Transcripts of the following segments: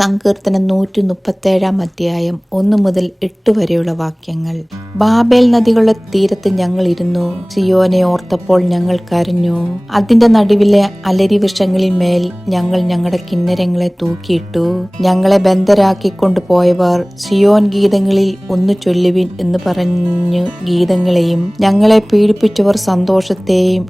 സങ്കീർത്തനം നൂറ്റി മുപ്പത്തേഴാം അധ്യായം ഒന്ന് മുതൽ എട്ട് വരെയുള്ള വാക്യങ്ങൾ. ബാബേൽ നദികളുടെ തീരത്ത് ഞങ്ങൾ ഇരുന്നു. സിയോനെ ഓർത്തപ്പോൾ ഞങ്ങൾ കരഞ്ഞു. അതിന്റെ നടുവിലെ അലരി വൃക്ഷങ്ങളിൽ മേൽ ഞങ്ങൾ ഞങ്ങളുടെ കിന്നരങ്ങളെ തൂക്കിയിട്ടു. ഞങ്ങളെ ബന്ധരാക്കിക്കൊണ്ടു പോയവർ സിയോൻ ഗീതങ്ങളിൽ ഒന്ന് ചൊല്ലുവിൻ എന്ന് പറഞ്ഞു ഗീതങ്ങളെയും ഞങ്ങളെ പീഡിപ്പിച്ചവർ സന്തോഷത്തെയും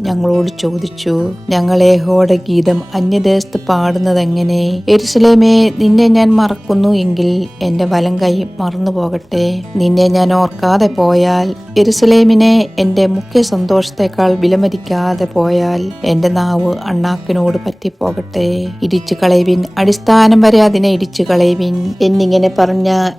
ഞങ്ങളോട് ചോദിച്ചു. ഞങ്ങളെ ഹോടെ ഗീതം അന്യദേശത്ത് പാടുന്നതെങ്ങനെ? എരുസലേമേ നിന്നെ ഞാൻ മറക്കുന്നു എങ്കിൽ എന്റെ വലം കൈ മറന്നു പോകട്ടെ നിന്നെ ഞാൻ ഓർക്കാതെ പോയാൽ എരുസലേമിനെ എന്റെ മുഖ്യ സന്തോഷത്തെക്കാൾ വിലമതിക്കാതെ പോയാൽ എന്റെ നാവ് അണ്ണാക്കിനോട് പറ്റിപ്പോകട്ടെ. ഇടിച്ചു കളയുവിൻ അടിസ്ഥാനം വരെ അതിനെ ഇടിച്ചു കളയുവിൻ. എന്നിങ്ങനെ പറഞ്ഞ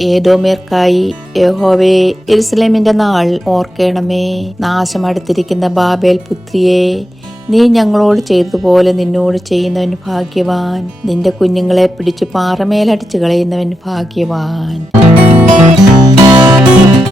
ഏതോമേർക്കായി യഹോവേ എരുസലേമിന്റെ നാൾ ഓർക്കണമേ. നാശം അടുത്തിരിക്കുന്ന ബാബേൽ പുത്രിയെ നീ ഞങ്ങളോട് ചെയ്തതുപോലെ നിന്നോട് ചെയ്യുന്നവൻ ഭാഗ്യവാൻ. നിന്റെ കുഞ്ഞുങ്ങളെ പിടിച്ചു പാറമേലടിച്ചു കളയുന്നവൻ ഭാഗ്യവാൻ.